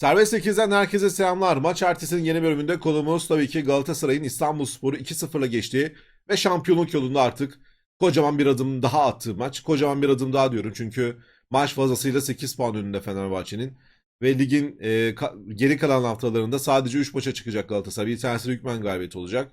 Serbest 8'den herkese selamlar. Maç ertesinin yeni bölümünde konumuz tabii ki Galatasaray'ın İstanbulspor'u 2-0'la geçtiği ve şampiyonluk yolunda artık kocaman bir adım daha attığı maç. Kocaman bir adım daha diyorum çünkü maç fazlasıyla 8 puan önünde Fenerbahçe'nin. Ve ligin e, ka- geri kalan haftalarında sadece 3 maça çıkacak Galatasaray. Bir tanesi hükmen galibiyet olacak.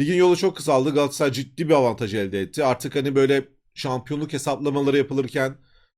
Ligin yolu çok kısaldı. Galatasaray ciddi bir avantaj elde etti. Artık hani böyle şampiyonluk hesaplamaları yapılırken,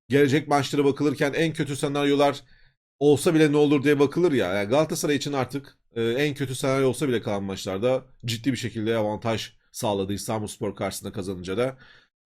gelecek maçlara bakılırken en kötü senaryolar olsa bile ne olur diye bakılır ya. Yani Galatasaray için artık e, en kötü senaryo olsa bile kalan maçlarda ciddi bir şekilde avantaj sağladı İstanbulspor karşısında kazanınca da.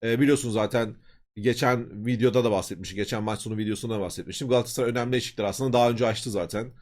E, biliyorsunuz zaten geçen videoda da bahsetmiştim. Geçen maç sonu videosunda da bahsetmiştim. Galatasaray önemli eşikler aslında daha önce açtı zaten.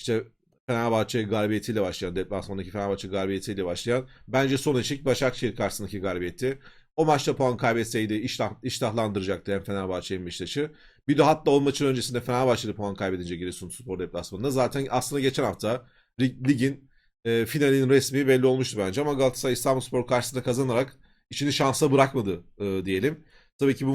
İşte Fenerbahçe galibiyetiyle başlayan, deplasmandaki Fenerbahçe galibiyetiyle başlayan bence son eşik Başakşehir karşısındaki galibiyetti. O maçta puan kaybetseydi iştah, iştahlandıracaktı hem Fenerbahçe hem Beşiktaş'ı. Bir de hatta o maçın öncesinde Fenerbahçe'de puan kaybedince Giresunspor deplasmanında. Zaten aslında geçen hafta lig- ligin e, finalinin resmi belli olmuştu bence. Ama Galatasaray İstanbulspor karşısında kazanarak işini şansa bırakmadı e, diyelim. Tabii ki bu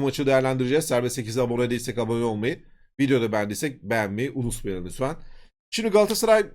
maçı değerlendireceğiz. Serbest 8'e abone değilsek abone olmayı, videoda beğendiysek beğenmeyi unutmayalım lütfen. Şimdi Galatasaray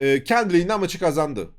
e, kendiliğinden maçı kazandı.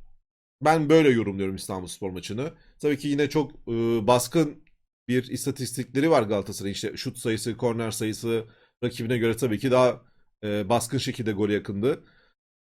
Ben böyle yorumluyorum İstanbulspor maçını. Tabii ki yine çok e, baskın bir istatistikleri var Galatasaray'ın. İşte şut sayısı, korner sayısı rakibine göre tabii ki daha e, baskın şekilde gole yakındı.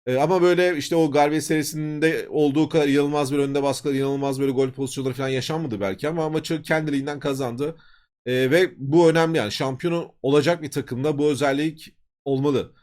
E, ama böyle işte o galibiyet serisinde olduğu kadar inanılmaz bir önde baskı, inanılmaz böyle gol pozisyonları falan yaşanmadı belki ama maçı kendiliğinden kazandı. E, ve bu önemli yani şampiyonu olacak bir takımda bu özellik olmalı.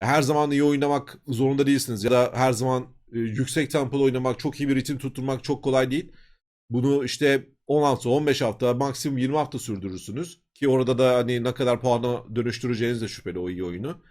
Her zaman iyi oynamak zorunda değilsiniz ya da her zaman yüksek tempolu oynamak, çok iyi bir ritim tutturmak çok kolay değil. Bunu işte 16-15 hafta, maksimum 20 hafta sürdürürsünüz. Ki orada da hani ne kadar puana dönüştüreceğiniz de şüpheli o iyi oyunu.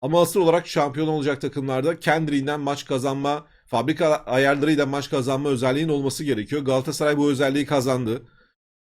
Ama asıl olarak şampiyon olacak takımlarda kendiliğinden maç kazanma, fabrika ayarlarıyla maç kazanma özelliğinin olması gerekiyor. Galatasaray bu özelliği kazandı.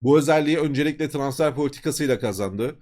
Bu özelliği öncelikle transfer politikasıyla kazandı.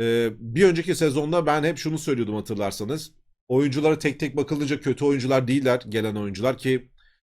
Ee, bir önceki sezonda ben hep şunu söylüyordum hatırlarsanız. Oyunculara tek tek bakılınca kötü oyuncular değiller gelen oyuncular ki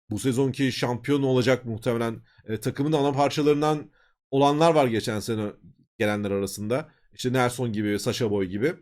bu sezonki şampiyon olacak muhtemelen e, takımın ana parçalarından olanlar var geçen sene gelenler arasında. İşte Nelson gibi, Sasha Boy gibi.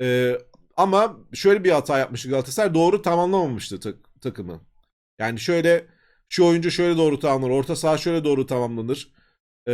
E, ama şöyle bir hata yapmıştı Galatasaray. Doğru tamamlamamıştı tak- takımı. Yani şöyle şu oyuncu şöyle doğru tamamlanır. Orta saha şöyle doğru tamamlanır. E,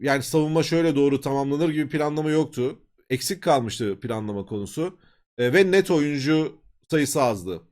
yani savunma şöyle doğru tamamlanır gibi planlama yoktu. Eksik kalmıştı planlama konusu. E, ve net oyuncu sayısı azdı.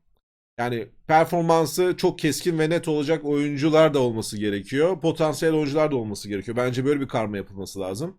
Yani performansı çok keskin ve net olacak oyuncular da olması gerekiyor. Potansiyel oyuncular da olması gerekiyor. Bence böyle bir karma yapılması lazım.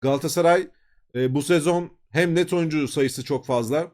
Galatasaray e, bu sezon hem net oyuncu sayısı çok fazla.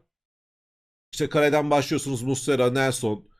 İşte kaleden başlıyorsunuz Muslera, Nelson.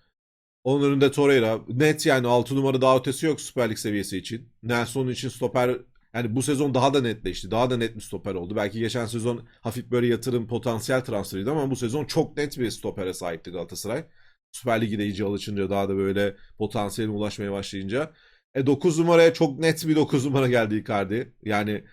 Onun önünde Torreira. Net yani 6 numara daha ötesi yok Süper Lig seviyesi için. Nelson için stoper yani bu sezon daha da netleşti. Daha da net bir stoper oldu. Belki geçen sezon hafif böyle yatırım potansiyel transferiydi ama bu sezon çok net bir stopere sahipti Galatasaray. Süper Lig'e de iyice alışınca daha da böyle potansiyeline ulaşmaya başlayınca. E 9 numaraya çok net bir 9 numara geldi Icardi. Yani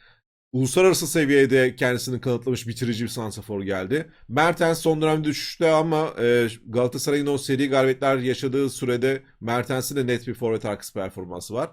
uluslararası seviyede kendisini kanıtlamış bitirici bir sansafor geldi. Mertens son dönemde düşüşte ama e, Galatasaray'ın o seri galibiyetler yaşadığı sürede Mertens'in de net bir forvet arkası performansı var.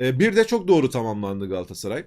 E, bir de çok doğru tamamlandı Galatasaray.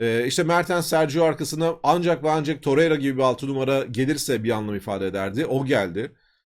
E, işte Mertens Sergio arkasına ancak ve ancak Torreira gibi bir 6 numara gelirse bir anlam ifade ederdi. O geldi.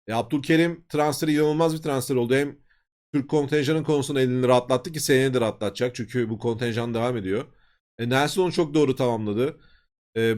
E, Abdülkerim transferi inanılmaz bir transfer oldu. Hem Türk kontenjanın konusunda elini rahatlattı ki seneye de rahatlatacak. Çünkü bu kontenjan devam ediyor. E, Nelson onu çok doğru tamamladı. E,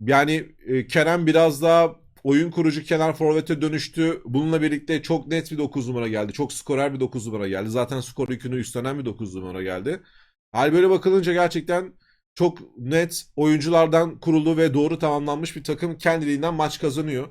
yani e, Kerem biraz daha oyun kurucu kenar forvete dönüştü. Bununla birlikte çok net bir 9 numara geldi. Çok skorer bir 9 numara geldi. Zaten skor yükünü üstlenen bir 9 numara geldi. Hal böyle bakılınca gerçekten çok net oyunculardan kurulu ve doğru tamamlanmış bir takım kendiliğinden maç kazanıyor.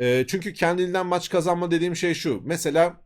E, çünkü kendiliğinden maç kazanma dediğim şey şu. Mesela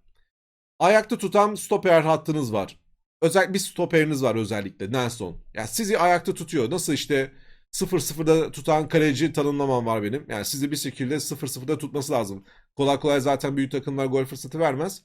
ayakta tutan stoper hattınız var. Özel bir stoperiniz var özellikle Nelson. Yani sizi ayakta tutuyor. Nasıl işte 0-0'da tutan kaleci tanımlamam var benim. Yani sizi bir şekilde 0-0'da tutması lazım. Kolay kolay zaten büyük takımlar gol fırsatı vermez.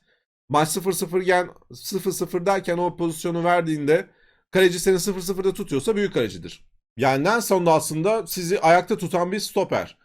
Maç 0-0 gen 0-0 derken o pozisyonu verdiğinde kaleci seni 0-0'da tutuyorsa büyük kalecidir. Yani da aslında sizi ayakta tutan bir stoper.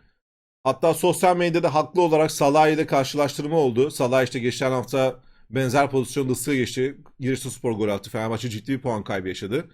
Hatta sosyal medyada haklı olarak Salah ile karşılaştırma oldu. Salah işte geçen hafta benzer pozisyonda ısıya geçti. Giresunspor gol attı. Fenerbahçe ciddi bir puan kaybı yaşadı.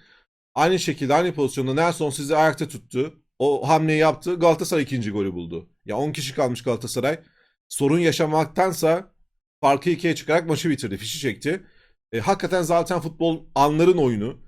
Aynı şekilde aynı pozisyonda Nelson sizi ayakta tuttu. O hamleyi yaptı. Galatasaray ikinci golü buldu. Ya 10 kişi kalmış Galatasaray. Sorun yaşamaktansa farkı ikiye çıkarak maçı bitirdi. Fişi çekti. E, hakikaten zaten futbol anların oyunu.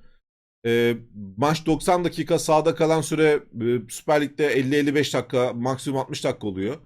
E, maç 90 dakika sahada kalan süre e, Süper Lig'de 50-55 dakika maksimum 60 dakika oluyor.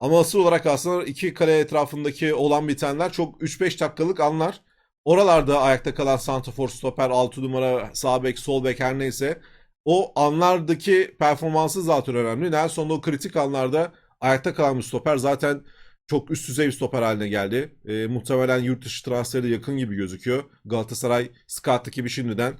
Ama asıl olarak aslında iki kale etrafındaki olan bitenler çok 3-5 dakikalık anlar. Oralarda ayakta kalan santrafor, stoper, 6 numara, sağ bek, her neyse o anlardaki performansı zaten önemli. En sonunda o kritik anlarda ayakta kalan bir stoper zaten çok üst düzey bir stoper haline geldi. E, muhtemelen yurt dışı transferi de yakın gibi gözüküyor. Galatasaray scout ekibi şimdiden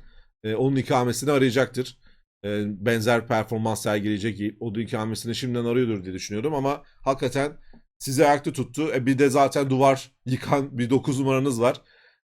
e, onun ikamesini arayacaktır. E, benzer performans sergileyecek. O da ikamesini şimdiden arıyordur diye düşünüyorum ama hakikaten sizi ayakta tuttu. E, bir de zaten duvar yıkan bir 9 numaranız var.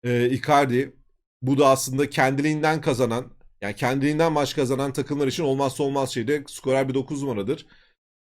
E, Icardi. Bu da aslında kendiliğinden kazanan yani kendiliğinden maç kazanan takımlar için olmazsa olmaz şeydi. Skorer bir 9 numaradır.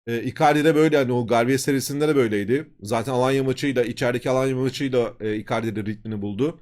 E, Icardi de böyle hani o galibiyet serisinde de böyleydi. Zaten Alanya maçıyla içerideki Alanya maçıyla e, Icardi de ritmini buldu.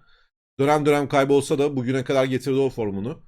Dönem dönem kaybolsa da bugüne kadar getirdi o formunu.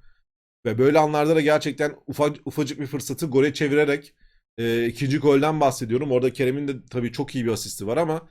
Ve böyle anlarda da gerçekten ufak, ufacık bir fırsatı gole çevirerek e, ikinci golden bahsediyorum. Orada Kerem'in de tabii çok iyi bir asisti var ama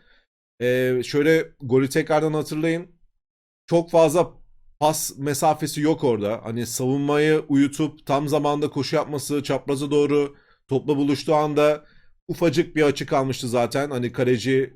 e, şöyle golü tekrardan hatırlayın. Çok fazla pas mesafesi yok orada. Hani savunmayı uyutup tam zamanda koşu yapması, çapraza doğru topla buluştuğu anda ufacık bir açı kalmıştı zaten. Hani kaleci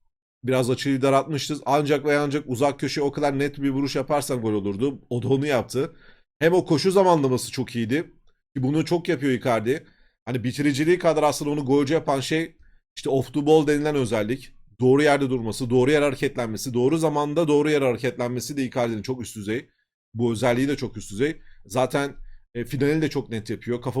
biraz açıyı daraltmıştı. Ancak ve ancak uzak köşeye o kadar net bir vuruş yaparsan gol olurdu. O da onu yaptı. Hem o koşu zamanlaması çok iyiydi. Ki bunu çok yapıyor Icardi. Hani bitiriciliği kadar aslında onu golcü yapan şey işte off the ball denilen özellik. Doğru yerde durması, doğru yer hareketlenmesi, doğru zamanda doğru yer hareketlenmesi de Icardi'nin çok üst düzey. Bu özelliği de çok üst düzey. Zaten e, finalini de çok net yapıyor. Kafa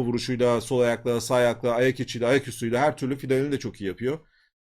vuruşuyla, sol ayakla, sağ ayakla, ayak içiyle, ayak üstüyle her türlü finalini de çok iyi yapıyor.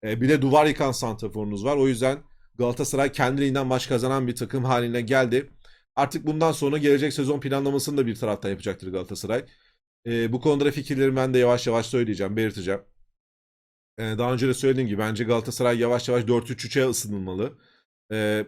E, bir de duvar yıkan santraforunuz var. O yüzden Galatasaray kendiliğinden maç kazanan bir takım haline geldi. Artık bundan sonra gelecek sezon planlamasını da bir taraftan yapacaktır Galatasaray. E, bu konuda da fikirlerimi ben de yavaş yavaş söyleyeceğim, belirteceğim. E, daha önce de söylediğim gibi bence Galatasaray yavaş yavaş 4-3-3'e ısınılmalı. E,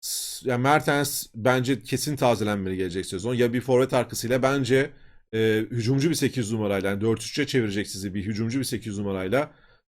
s- yani Mertens bence kesin tazelenmeli gelecek sezon. Ya bir forvet arkasıyla bence e, hücumcu bir 8 numarayla yani 4-3'e çevirecek sizi bir hücumcu bir 8 numarayla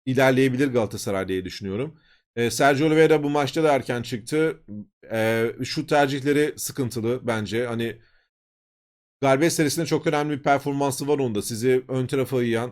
ilerleyebilir Galatasaray diye düşünüyorum. E, Sergio Oliveira bu maçta da erken çıktı. E, şu tercihleri sıkıntılı bence. Hani galibiyet serisinde çok önemli bir performansı var onda. Sizi ön tarafa yiyen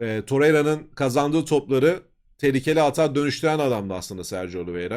e, Torreira'nın kazandığı topları tehlikeli hata dönüştüren adamdı aslında Sergio Oliveira.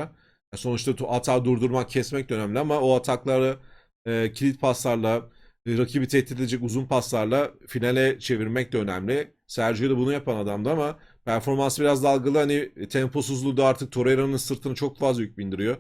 Ya Sonuçta hata durdurmak, kesmek de önemli ama o atakları e, kilit paslarla, e, rakibi tehdit edecek uzun paslarla finale çevirmek de önemli. Sergio da bunu yapan adamdı ama performans biraz dalgalı. Hani temposuzluğu da artık Torreira'nın sırtını çok fazla yük bindiriyor.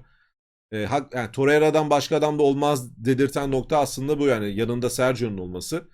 E, hak, yani Torreira'dan başka adam da olmaz dedirten nokta aslında bu yani yanında Sergio'nun olması.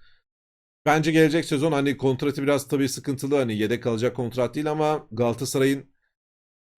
Bence gelecek sezon hani kontratı biraz tabii sıkıntılı hani yedek kalacak kontrat değil ama Galatasaray'ın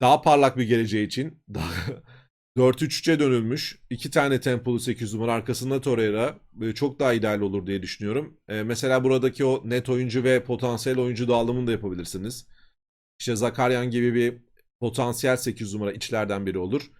daha parlak bir geleceği için daha 4-3-3'e dönülmüş. iki tane tempolu 8 numara arkasında Torreira e, çok daha ideal olur diye düşünüyorum. E, mesela buradaki o net oyuncu ve potansiyel oyuncu dağılımını da yapabilirsiniz. İşte Zakaryan gibi bir potansiyel 8 numara içlerden biri olur.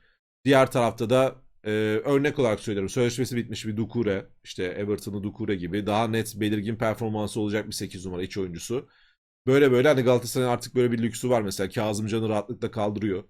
Diğer tarafta da e, örnek olarak söylüyorum. Sözleşmesi bitmiş bir Dukure, işte Everton'ı Dukure gibi daha net belirgin performansı olacak bir 8 numara iç oyuncusu. Böyle böyle hani Galatasaray'ın artık böyle bir lüksü var mesela. Kazımcan'ı rahatlıkla kaldırıyor.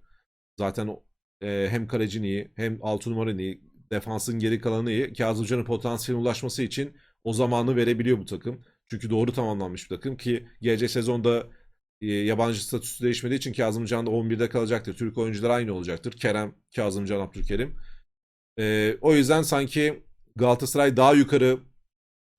Zaten e, hem kalecin iyi hem 6 numaranın iyi. Defansın geri kalanı iyi. Kazımcan'ın potansiyeline ulaşması için o zamanı verebiliyor bu takım. Çünkü doğru tamamlanmış bir takım ki gelecek sezonda e, yabancı statüsü değişmediği için Kazımcan da 11'de kalacaktır. Türk oyuncular aynı olacaktır. Kerem, Kazımcan, Abdülkerim. E, o yüzden sanki Galatasaray daha yukarı,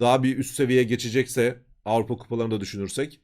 daha bir üst seviyeye geçecekse Avrupa kupalarını da düşünürsek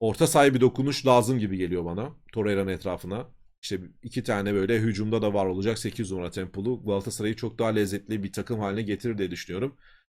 orta sahaya bir dokunuş lazım gibi geliyor bana. Torreira'nın etrafına. İşte iki tane böyle hücumda da var olacak 8 numara tempolu. Galatasaray'ı çok daha lezzetli bir takım haline getirir diye düşünüyorum.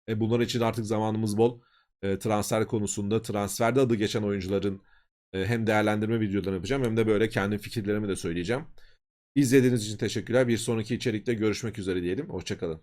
E bunlar için artık zamanımız bol. E, transfer konusunda transferde adı geçen oyuncuların e, hem değerlendirme videolarını yapacağım hem de böyle kendi fikirlerimi de söyleyeceğim. İzlediğiniz için teşekkürler. Bir sonraki içerikte görüşmek üzere diyelim. Hoşçakalın.